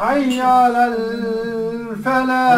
حي على الفلاح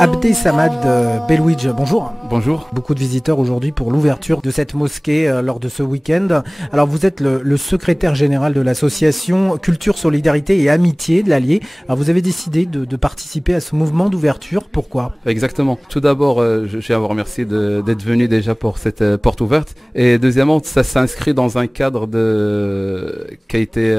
Abdé Samad euh, Belouidj, bonjour. Bonjour. Beaucoup de visiteurs aujourd'hui pour l'ouverture de cette mosquée euh, lors de ce week-end. Alors vous êtes le, le secrétaire général de l'association Culture, Solidarité et Amitié de l'Allier. Alors vous avez décidé de, de participer à ce mouvement d'ouverture. Pourquoi? Exactement. Tout d'abord, euh, je tiens à vous remercier d'être venu déjà pour cette euh, porte ouverte. Et deuxièmement, ça s'inscrit dans un cadre de... qui a été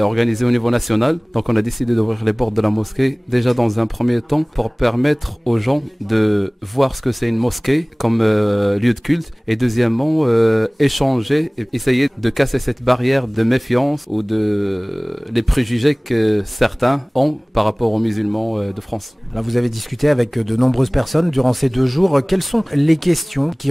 organisé au niveau national. Donc on a décidé d'ouvrir les portes de la mosquée déjà dans un premier temps pour permettre aux gens de voir ce que c'est une mosquée comme euh, lieu de culte. Et deuxièmement, euh, échanger et essayer de casser cette barrière de méfiance ou de les préjugés que certains ont par rapport aux musulmans euh, de France. Alors vous avez discuté avec euh, de nombreuses personnes durant ces deux jours. Euh, Quelles sont les questions qui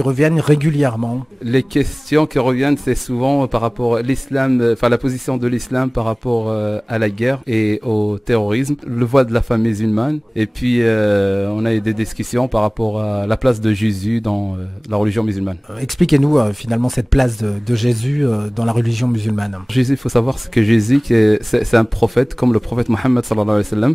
reviennent régulièrement? Les questions qui reviennent, c'est souvent par rapport à l'islam, euh, enfin la position de l'islam par rapport euh, à la guerre et au terrorisme, le voile de la femme musulmane, et puis euh, on a eu des discussions par rapport à la place de Jésus dans euh, la religion musulmane. Euh, Expliquez-nous euh, finalement cette place de, de Jésus dans la religion musulmane. Jésus, il faut savoir que Jésus, c'est un prophète comme le prophète Mohammed sallallahu alayhi wa sallam,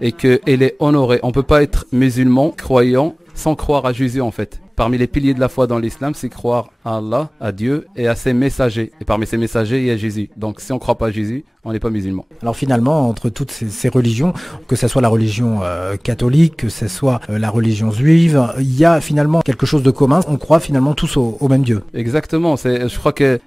et qu'il est honoré. On peut pas être musulman, croyant, sans croire à Jésus en fait. Parmi les piliers de la foi dans l'islam, c'est croire à Allah, à Dieu et à ses messagers. Et parmi ces messagers, il y a Jésus. Donc si on ne croit pas à Jésus, on n'est pas musulman. Alors finalement, entre toutes ces, ces religions, que ce soit la religion euh, catholique, que ce soit euh, la religion juive, il y a finalement quelque chose de commun. On croit finalement tous au, au même Dieu. Exactement. Je crois que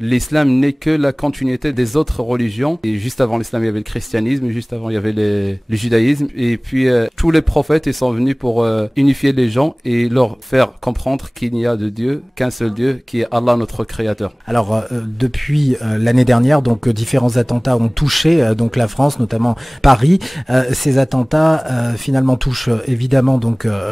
l'islam n'est que la continuité des autres religions. Et juste avant l'islam, il y avait le christianisme. Et juste avant, il y avait les- le judaïsme. Et puis, euh, tous les prophètes, ils sont venus pour unifier les gens et leur faire comprendre qu'il n'y a de Dieu qu'un seul Dieu, qui est Allah, notre créateur. Alors depuis l'année dernière, donc différents attentats ont touché euh, donc la France, notamment Paris. Euh, ces attentats euh, finalement touchent évidemment donc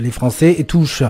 les Français et touchent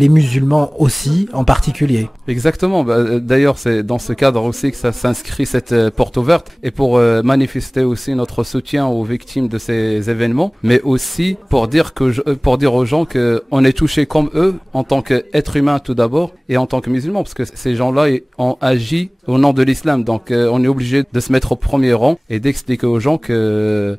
les musulmans aussi en particulier. Exactement. Bah, D'ailleurs, c'est dans ce cadre aussi que ça s'inscrit cette porte ouverte et pour manifester aussi notre soutien aux victimes de ces événements, mais aussi pour dire que je- pour dire aux gens que on est touché comme eux en tant qu'être humain tout d'abord et en tant que musulman parce que ces gens-là ont agi au nom de l'islam. Donc on est obligé de se mettre au premier rang et d'expliquer aux gens que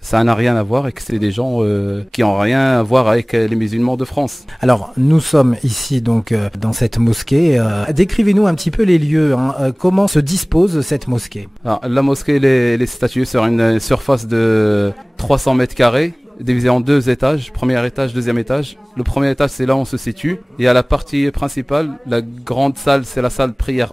ça n'a rien à voir et que c'est des gens euh, qui ont rien à voir avec euh, les musulmans de France. Alors nous sommes ici donc euh, dans cette mosquée. Euh, Décrivez-nous un petit peu les lieux. hein. Comment se dispose cette mosquée? Alors, la mosquée elle est, elle est sur une surface de 300 mètres carrés, divisée en deux étages, premier étage, deuxième étage. Le premier étage, c'est là où on se situe. Et à la partie principale, la grande salle, c'est la salle prière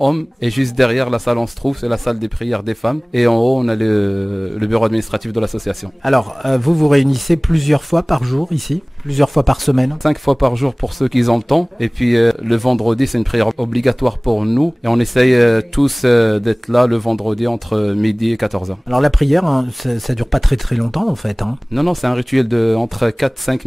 homme. Et juste derrière la salle on se trouve, c'est la salle des prières des femmes. Et en haut, on a le, le bureau administratif de l'association. Alors euh, vous vous réunissez plusieurs fois par jour ici, Plusieurs fois par semaine Cinq fois par jour pour ceux qui ont le temps. Et puis euh, le vendredi, c'est une prière obligatoire pour nous. Et on essaye euh, tous euh, d'être là le vendredi entre midi et 14h. Alors la prière, hein, ça, ça, dure pas très très longtemps en fait. Hein. Non, non, c'est un rituel de entre 4-5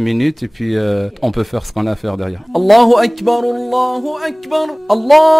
minutes et puis on peut faire ce qu'on a à faire derrière. Allahu Akbar, Allahu Akbar, Allahu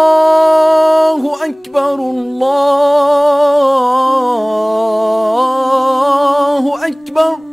Akbar.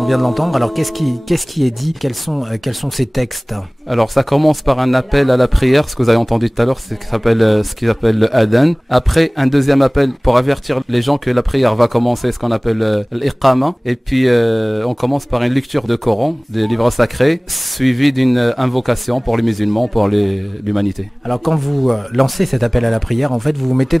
Vient de l'entendre. Alors qu'est-ce qui, qu'est-ce qui est dit? Quels sont, euh, quels sont ces textes? Alors ça commence par un appel à la prière, ce que vous avez entendu tout à l'heure, c'est ce euh, ce qu'ils appellent le adhan. Après un deuxième appel pour avertir les gens que la prière va commencer, ce qu'on appelle euh, l'iqama. Et puis euh, on commence par une lecture de Coran, des livres sacrés, suivi d'une invocation pour les musulmans, pour les- l'humanité. Alors quand vous lancez cet appel à la prière, en fait, vous vous mettez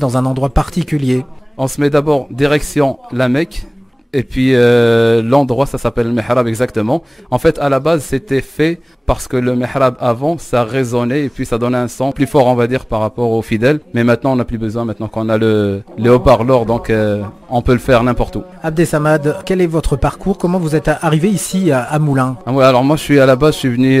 dans un endroit particulier. On se met d'abord direction la Mecque. Et puis euh, l'endroit, ça s'appelle le Mihrab exactement. En fait, à la base, c'était fait parce que le Mihrab avant, ça résonnait et puis ça donnait un son plus fort, on va dire, par rapport aux fidèles. Mais maintenant, on n'a plus besoin, maintenant qu'on a le, le haut-parleur, donc euh, on peut le faire n'importe où. Abdesamad, quel est votre parcours? Comment vous êtes arrivé ici à, à Moulins? Ah ouais, alors moi, je suis à la base, je suis venu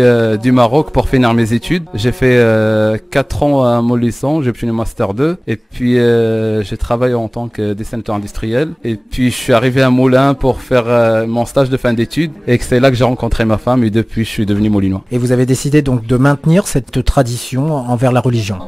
euh, du Maroc pour finir mes études. J'ai fait euh, 4 ans à Molisson, j'ai obtenu Master 2. Et puis, euh, j'ai travaillé en tant que dessinateur industriel. Et puis, je suis arrivé à Moulins pour faire mon stage de fin d'études. Et que c'est là que j'ai rencontré ma femme. Et depuis, je suis devenu moulinois. Et vous avez décidé donc de maintenir cette tradition envers la religion.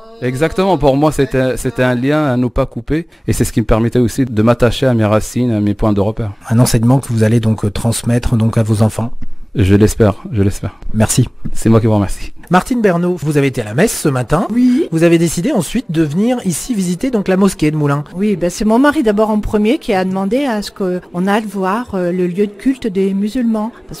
Exactement, pour moi, c'était un lien à ne pas couper. Et c'est ce qui me permettait aussi de m'attacher à mes racines, à mes points de repère. Un enseignement que vous allez donc euh, transmettre donc à vos enfants. Je l'espère, je l'espère. Merci. C'est moi qui vous remercie. Martine Bernot, vous avez été à la messe ce matin. Oui. Vous avez décidé ensuite de venir ici visiter donc la mosquée de Moulins. Oui, ben c'est mon mari d'abord en premier qui a demandé à ce qu'on aille voir euh, le lieu de culte des musulmans parce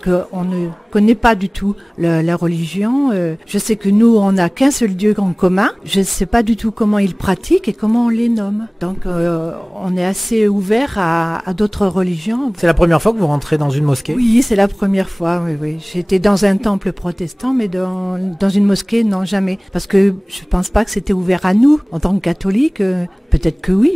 qu'on ne connaît pas du tout la religion. euh. je sais que nous, on n'a qu'un seul Dieu en commun. Je ne sais pas du tout comment ils pratiquent et comment on les nomme. Donc, euh, on est assez ouvert à, à d'autres religions. C'est la première fois que vous rentrez dans une mosquée? Oui, c'est la première fois, oui, oui. J'étais dans un temple protestant, mais dans, dans une mosquée, non, jamais. Parce que je pense pas que c'était ouvert à nous, en tant que catholiques. euh, Peut-être que oui,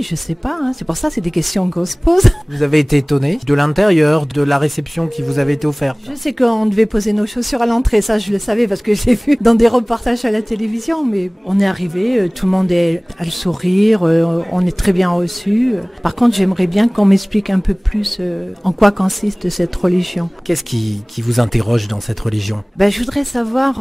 je sais pas. hein. C'est pour ça, c'est des questions qu'on se pose. Vous avez été étonné de l'intérieur, de la réception qui vous avait été offerte. Je sais qu'on devait poser nos chaussures à l'entrée, ça je le savais parce que j'ai vu dans des reportages à la télévision, mais on est arrivé, euh, tout le monde est à le sourire, euh, on est très bien reçu. Par contre, j'aimerais bien qu'on m'explique un peu plus en quoi consiste cette religion. Qu'est-ce qui, qui vous interroge dans cette religion? Ben, je voudrais savoir,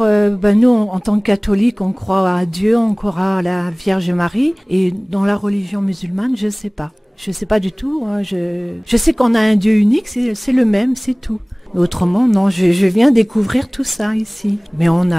euh, ben, nous, en, tant que catholiques, on croit à Dieu, on croit à la Vierge Marie, et dans la religion musulmane, je sais pas. Je sais pas du tout. hein, je, sais qu'on a un Dieu unique, c'est le même, c'est tout. Autrement, non, je, viens découvrir tout ça ici. Mais on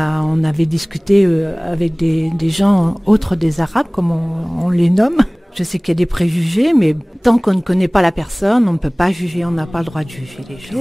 avait discuté euh, avec des, des gens autres des Arabes, comme on, on les nomme. Je sais qu'il y a des préjugés, mais tant qu'on ne connaît pas la personne, on ne peut pas juger, on n'a pas le droit de juger les gens.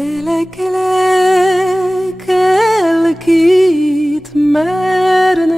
el kit mernem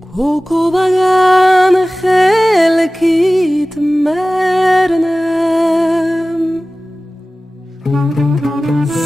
Koko bagan el kit mernem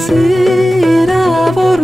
Sira vor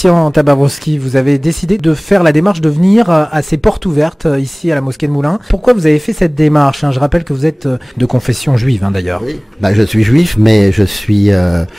Christian Tabarowski, vous avez décidé de faire la démarche de venir euh, à ces portes ouvertes euh, ici à la mosquée de Moulins. Pourquoi vous avez fait cette démarche hein? Je rappelle que vous êtes euh, de confession juive hein, d'ailleurs. Oui. Bah, je suis juif, mais je suis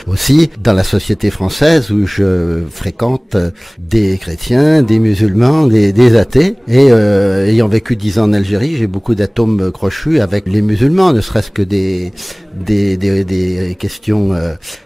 aussi dans la société française où je fréquente des chrétiens, des musulmans, des, athées. Et ayant vécu dix ans en Algérie, j'ai beaucoup d'atomes crochus avec les musulmans, ne serait-ce que des, des, des, des questions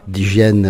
d'hygiène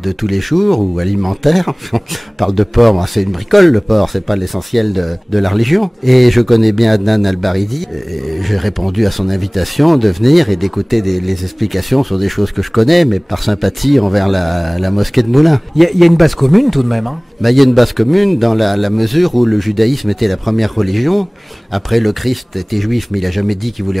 de tous les jours ou alimentaires. On parle de porc, c'est une bricole le porc, c'est pas l'essentiel de, de la religion. Et je connais bien Adnan Al-Baridi. et J'ai répondu à son invitation de venir et d'écouter les explications sur des choses que je connais, mais par sympathie envers la, la mosquée de Moulins. Il y, a- il y a une base commune tout de même. hein. Bah, il y a une base commune dans la, la mesure où le judaïsme était la première religion. Après, le Christ était juif, mais il a jamais dit qu'il voulait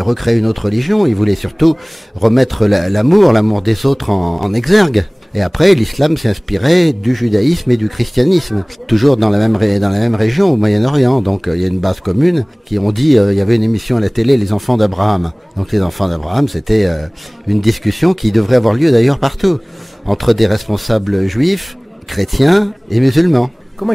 recréer une autre religion. Il voulait surtout remettre la- l'amour, l'amour des autres en, en exergue. Et après, l'islam s'est inspiré du judaïsme et du christianisme, toujours dans la même, région, au Moyen-Orient. Donc, euh, il y a une base commune qui ont dit, euh, il y avait une émission à la télé, les enfants d'Abraham. Donc, les enfants d'Abraham, c'était euh, une discussion qui devrait avoir lieu d'ailleurs partout, entre des responsables juifs, chrétiens et musulmans. Comment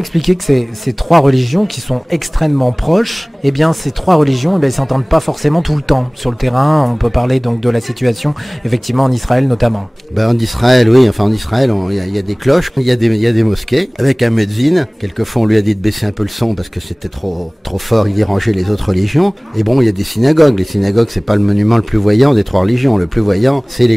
expliquer que ces, trois religions qui sont extrêmement proches, eh bien ces trois religions, eh bien, ils s'entendent pas forcément tout le temps sur le terrain. On peut parler donc de la situation effectivement en Israël notamment. Ben, en Israël, oui, enfin en Israël, il y, a- des cloches, il y, a des- mosquées avec un muezzin. Quelquefois, on lui a dit de baisser un peu le son parce que c'était trop trop fort, il dérangeait les autres religions. Et bon, il y a des synagogues. Les synagogues, c'est pas le monument le plus voyant des trois religions. Le plus voyant, c'est les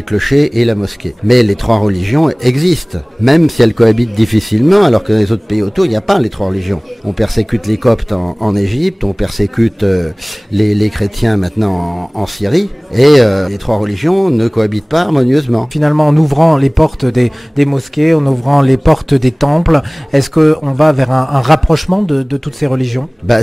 clochers et la mosquée. Mais les trois religions existent, même si elles cohabitent difficilement, alors que dans les autres pays autour, il n'y a pas les trois religions. On persécute les Coptes en, en Égypte, on persécute euh, les, les chrétiens maintenant en, en Syrie, et euh, les trois religions ne cohabitent pas harmonieusement. Finalement, en ouvrant les portes des, des mosquées, en ouvrant les portes des temples, est-ce qu'on va vers un, un rapprochement de, de toutes ces religions? Bah,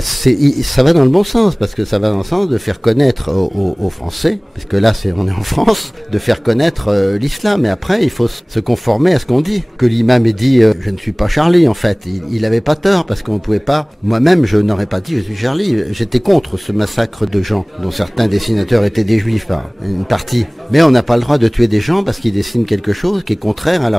ça va dans le bon sens, parce que ça va dans le sens de faire connaître aux, aux- aux Français, parce que là, c'est, on est en France, de faire connaître euh, l'islam. Et après, il faut se conformer à ce qu'on dit. Que l'imam ait dit, je ne suis pas Charlie, en fait. Il, il avait pas tort, parce qu'on ne pouvait pas, moi-même, je n'aurais pas dit, je suis Charlie. J'étais contre ce massacre de gens, dont certains dessinateurs étaient des juifs, par une partie. Mais on n'a pas le droit de tuer des gens parce qu'ils dessinent quelque chose qui est contraire à la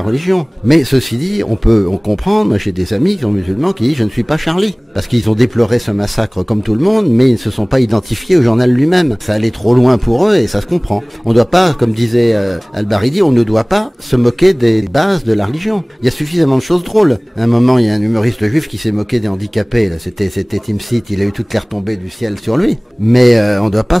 religion. Mais ceci dit, on peut on comprendre, moi j'ai des amis qui sont musulmans qui disent je ne suis pas Charlie. Parce qu'ils ont déploré ce massacre comme tout le monde, mais ils ne se sont pas identifiés au journal lui-même. Ça allait trop loin pour eux et ça se comprend. On ne doit pas, comme disait euh, Al-Baridi, on ne doit pas se moquer des bases de la religion. Il y a suffisamment de choses drôles. À un moment, il y a un humoriste juif qui s'est moqué des handicapés. C'était c'était Tim Seat, il a eu toutes les retombées du ciel sur lui. Mais euh, on ne doit pas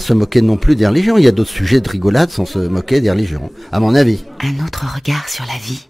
se moquer non plus des religions. Il y a d'autres sujets de rigolade sans se moquer des religions, à mon avis. Un autre regard sur la vie.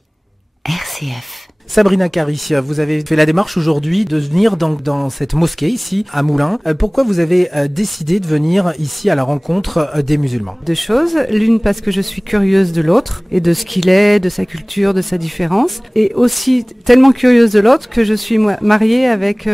RCF. Sabrina Cari, vous avez fait la démarche aujourd'hui de venir donc dans cette mosquée ici à Moulins. Euh, pourquoi vous avez euh, décidé de venir ici à la rencontre euh, des musulmans? Deux choses. L'une parce que je suis curieuse de l'autre et de ce qu'il est, de sa culture, de sa différence. Et aussi tellement curieuse de l'autre que je suis mariée avec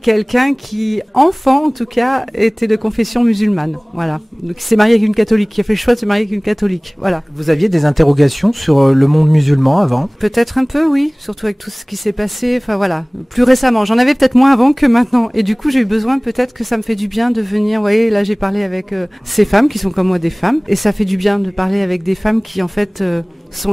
quelqu'un qui, enfant en tout cas, était de confession musulmane. Voilà. Donc il s'est marié avec une catholique, qui a fait le choix de se marier avec une catholique. Voilà. Vous aviez des interrogations sur le monde musulman avant? Peut-être un peu, oui, surtout avec tout ce qui s'est passé, enfin voilà, plus récemment. J'en avais peut-être moins avant que maintenant. Et du coup, j'ai eu besoin peut-être que ça me fait du bien de venir, vous voyez, là j'ai parlé avec euh, ces femmes qui sont comme moi des femmes, et ça fait du bien de parler avec des femmes qui en fait euh, sont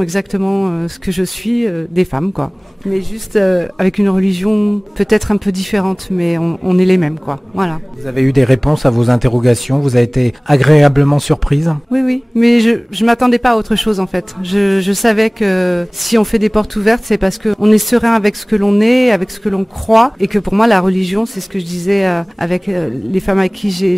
exactement euh, ce que je suis, des femmes quoi. Mais juste avec une religion peut-être un peu différente, mais on, on est les mêmes quoi. Voilà. Vous avez eu des réponses à vos interrogations? Vous avez été agréablement surprise? Oui, oui, mais je je m'attendais pas à autre chose en fait. Je, je savais que si on fait des portes ouvertes, c'est parce que on est serein avec ce que l'on est, avec ce que l'on croit, et que pour moi la religion, c'est ce que je disais euh, avec euh, les femmes à qui j'ai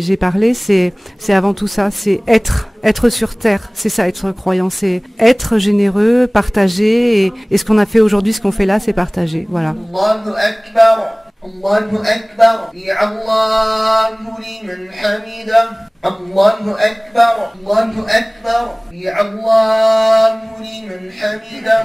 j'ai parlé, c'est c'est avant tout ça, c'est être, être sur terre, c'est ça être croyant, c'est être généreux, partager, et, et ce qu'on a fait aujourd'hui, ce qu'on fait là, c'est partager, voilà. الله أكبر الله أكبر يا الله لمن حمده الله أكبر الله أكبر يا الله لمن حمده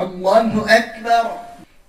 الله أكبر.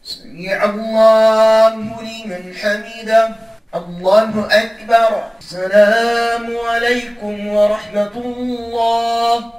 سمع الله لمن حمده. الله أكبر. السلام عليكم ورحمة الله.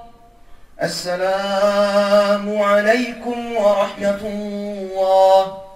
السلام عليكم ورحمة الله.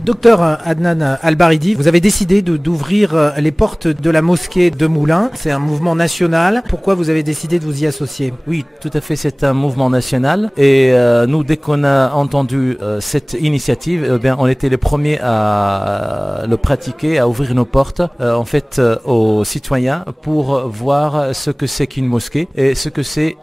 Docteur Adnan Albaridi, vous avez décidé d'ouvrir euh, les portes de la mosquée de Moulins. C'est un mouvement national. Pourquoi vous avez décidé de vous y associer? Oui, tout à fait, c'est un mouvement national. Et euh, nous, dès qu'on a entendu euh, cette initiative, eh bien, on était les premiers à le pratiquer, à ouvrir nos portes, en fait, aux citoyens pour voir ce que c'est qu'une mosquée et ce que c'est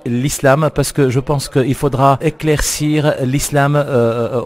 l'islam, parce que je pense qu'il faudra éclaircir l'islam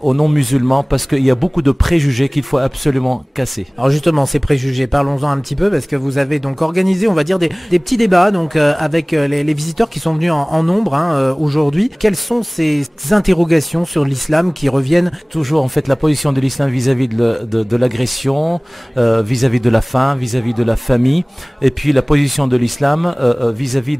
aux non-musulmans, parce qu'il y a beaucoup de préjugés qu'il faut absolument casser. Alors justement, ces préjugés, parlons-en un petit peu parce que vous avez donc organisé, on va dire, des, des petits débats donc euh, avec euh, les, les visiteurs qui sont venus en, en nombre hein, euh, aujourd'hui. Quelles sont ces interrogations sur l'islam qui reviennent toujours en fait la position de l'islam vis-à-vis de, le- de- de l'agression, euh, vis-à-vis de la faim, vis-à-vis de la famille, et puis la position de l'islam vis-à-vis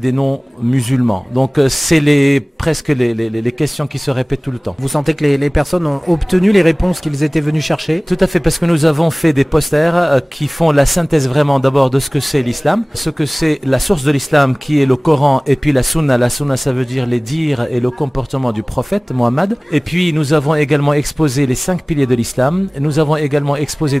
des non-musulmans. Donc c'est les presque les, les- les- les questions qui se répètent tout le temps. Vous sentez que les, les personnes ont obtenu les réponses qu'ils étaient venus chercher Tout à fait, parce que nous avons fait des posters euh, qui font la synthèse vraiment d'abord de ce que c'est l'islam, ce que c'est la source de l'islam qui est le Coran et puis la sunna. La sunna ça veut dire les dires et le comportement du prophète Mohammed. Et puis nous avons également exposé les cinq piliers de l'islam. Nous avons également exposé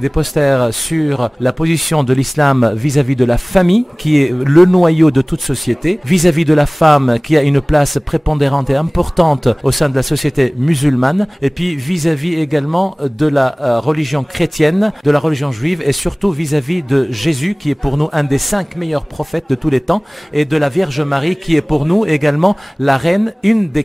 des posters sur la position de l'islam vis-à-vis de la famille qui est le noyau de toute société, vis-à-vis de la femme qui a une place prépondérante et importante au sein de la société musulmane et puis vis-à-vis également de la euh, religion chrétienne, de la religion juive et surtout vis-à-vis de Jésus qui est pour nous un des cinq meilleurs prophètes de tous les temps et de la Vierge Marie qui est pour nous également la reine, une des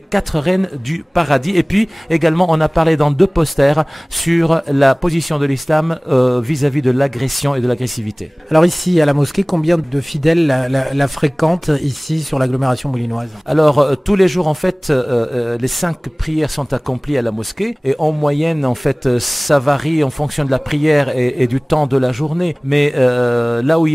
quatre reines du paradis et puis également on a parlé dans deux posters sur la position de l'islam euh, vis-à-vis de l'agression et de l'agressivité. Alors ici à la mosquée, combien de fidèles la, la- la fréquentent ici sur l'agglomération moulinoise? Alors euh, tous les jours en fait euh, les cinq prières sont accomplies à la mosquée et en moyenne en fait ça varie en fonction de la prière et, et du temps de la journée. Mais euh, là où il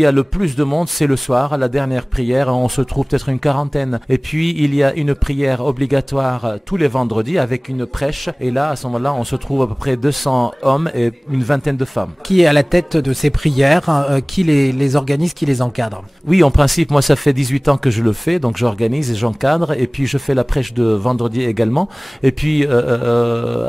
y a le plus de monde c'est le soir à la dernière prière. On se trouve peut-être une quarantaine. Et puis il y a une prière obligatoire euh, tous les vendredis avec une prêche. Et là à ce moment-là on se trouve à peu près 200 hommes et une vingtaine de femmes. Qui est à la tête de ces prières euh, Qui les, les organise Qui les encadre? Oui, en principe, moi, ça fait 18 ans que je le fais, donc j'organise et j'encadre, et puis je fais la prêche de vendredi également. Et puis, euh,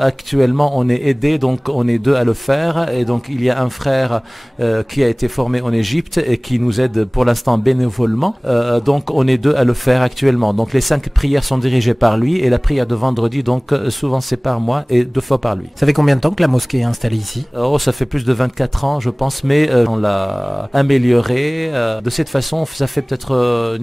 actuellement, on est aidé, donc on est deux à le faire, et donc il y a un frère euh, qui a été formé en Égypte et qui nous aide pour l'instant bénévolement. Euh, donc on est deux à le faire actuellement. Donc les cinq prières sont dirigées par lui, et la prière de vendredi, donc euh, souvent c'est par moi et deux fois par lui. Ça fait combien de temps que la mosquée est installée ici? Oh, ça fait plus de 24 ans, je pense, mais euh, on l'a amélioré. euh, de cette façon, ça fait peut-être euh, une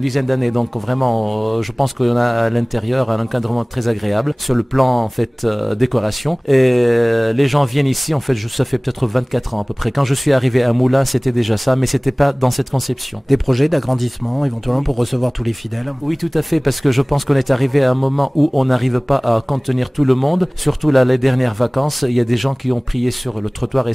dizaine d'années. Donc vraiment, euh, je pense qu'on a à l'intérieur un encadrement très agréable sur le plan en fait euh, décoration. Et euh, les gens viennent ici. En fait, je, ça fait peut-être 24 ans à peu près. Quand je suis arrivé à Moulin, c'était déjà ça, mais c'était pas dans cette conception. Des projets d'agrandissement éventuellement pour recevoir tous les fidèles? Oui, tout à fait, parce que je pense qu'on est arrivé à un moment où on n'arrive pas à contenir tout le monde. Surtout là, les dernières vacances, il y a des gens qui ont prié sur le trottoir et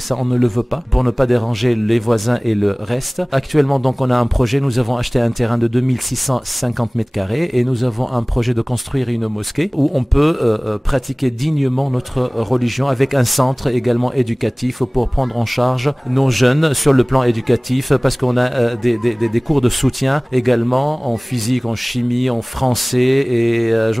ça, on ne le veut pas pour ne pas déranger les voisins et le reste. Actuellement, donc, on a un projet. Nous avons acheté un terrain de 2650 mètres carrés et nous avons un projet de construire une mosquée où on peut euh, euh, pratiquer dignement notre religion avec un centre également éducatif pour prendre en charge nos jeunes sur le plan éducatif parce qu'on a euh, des, cours de soutien également en physique, en chimie, en français et euh, je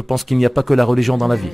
pense qu'il n'y a pas que la religion dans la vie.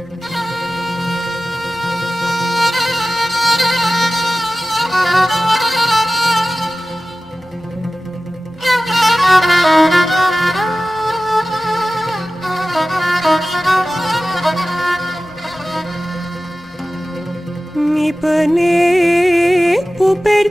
ουρανή που περνείς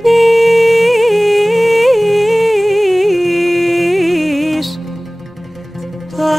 τα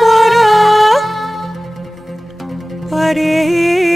μωρά παρείς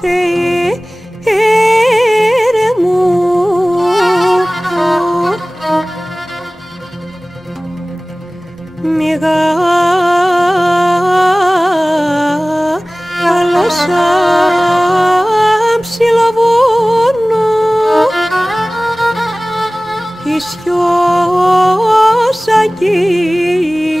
νησιός εκεί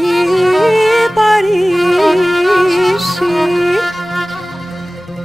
Παρίσι.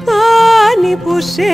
Κάνει που σε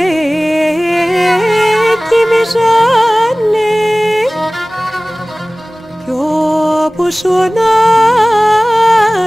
κοιμιζάνε κι όπου σου να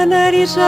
αναριζάνε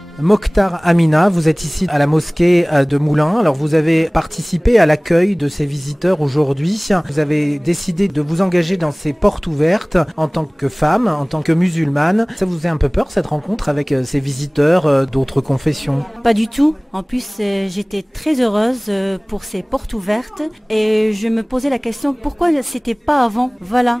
Mokhtar Amina, vous êtes ici à la mosquée euh, de Moulins. Alors vous avez participé à l'accueil de ces visiteurs aujourd'hui. Vous avez décidé de vous engager dans ces portes ouvertes en tant que femme, en tant que musulmane. Ça vous fait un peu peur cette rencontre avec euh, ces visiteurs euh, d'autres confessions? Pas du tout. En plus, j'étais très heureuse pour ces portes ouvertes et je me posais la question pourquoi c'était pas avant? Voilà,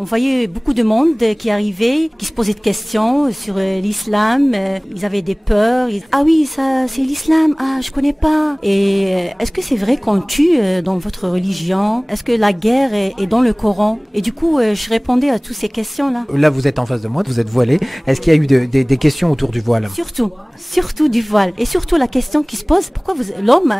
on voyait beaucoup de monde qui arrivait, qui se posait de questions sur euh, l'islam. euh, Ils avaient des peurs. Ils- Ah oui, ça, c'est l'islam. Ah, je connais pas. Et euh, est-ce que c'est vrai qu'on tue dans votre religion? Est-ce que la guerre est, est dans le Coran? Et du coup, je répondais à toutes ces questions-là. Là vous êtes en face de moi, vous êtes voilé. Est-ce qu'il y a eu de- des- des questions autour du voile? Surtout, surtout du voile. Et surtout la question qui se pose, pourquoi vous, l'homme,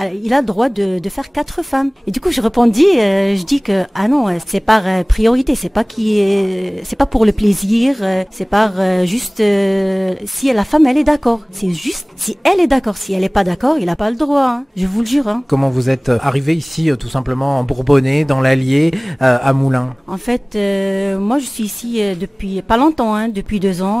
il a le droit de, de faire quatre femmes? Et du coup, je répondis, je dis que, ah non, c'est par priorité, c'est pas qui est, c'est pas pour le plaisir, euh, c'est par euh, juste euh, si la femme, elle est d'accord. C'est juste si elle est d'accord. Si elle est pas d'accord, il a pas le droit. hein. Je vous le jure. hein. Comment vous êtes arrivé ici tout simplement en Bourbonnais, dans l'Allier, euh, à Moulins? En fait, euh, moi je suis ici depuis pas longtemps, hein, depuis deux ans.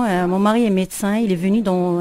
Mon mari est médecin, il est venu dans,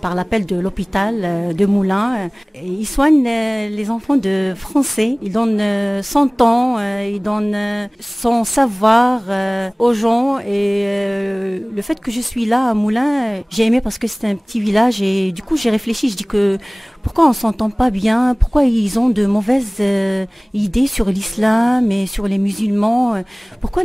par l'appel de l'hôpital de Moulins. il soigne les enfants de français. Il donne son temps, il donne son savoir euh, aux gens. Et euh, le fait que je suis là à Moulins, j'ai aimé parce que c'est un petit village. Et du coup j'ai réfléchi, je dis que pourquoi on s'entend pas bien? Pourquoi ils ont de mauvaises euh, idées sur l'islam et sur les musulmans? Pourquoi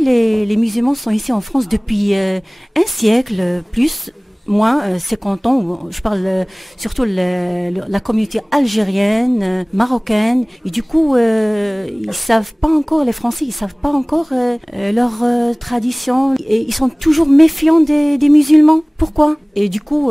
les, musulmans sont ici en France depuis un siècle plus? Moi, euh, 50 ans, je parle euh, surtout le- la communauté algérienne, euh, marocaine, et du coup, euh, ils savent pas encore, les Français, ils savent pas encore leur tradition, et ils sont toujours méfiants des, musulmans. Pourquoi? Et du coup,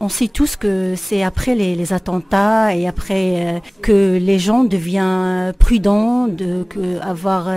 on sait tous que c'est après les, attentats et après que les gens deviennent prudents, de que avoir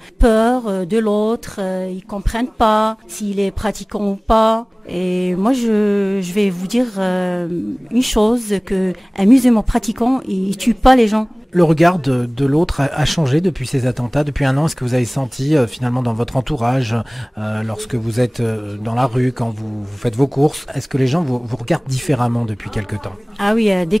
peur de l'autre, ils comprennent pas s'il est pratiquant ou pas. Et moi, je, vais vous dire euh, une chose que un musulman pratiquant, il, il tue pas les gens. Le regard de, l'autre a, changé depuis ces attentats, depuis un an? Est-ce que vous avez senti euh, finalement dans votre entourage, euh, lorsque vous êtes euh, dans la rue, quand vous, faites vos courses, est-ce que les gens vous, regardent différemment depuis quelque temps? Ah oui, dès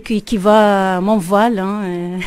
qu'il qu'il voit mon voile, hein,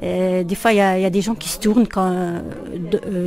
des fois il y a, des gens qui se tournent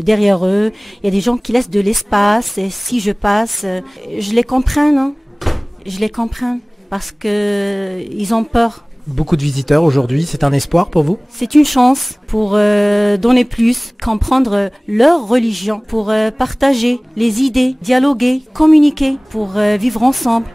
derrière eux, il y a des gens qui laissent de l'espace, et si je passe, je les comprends, hein. je les comprends, parce qu'ils ont peur. Beaucoup de visiteurs aujourd'hui, c'est un espoir pour vous? C'est une chance pour euh, donner plus, comprendre leur religion, pour euh, partager les idées, dialoguer, communiquer, pour euh, vivre ensemble.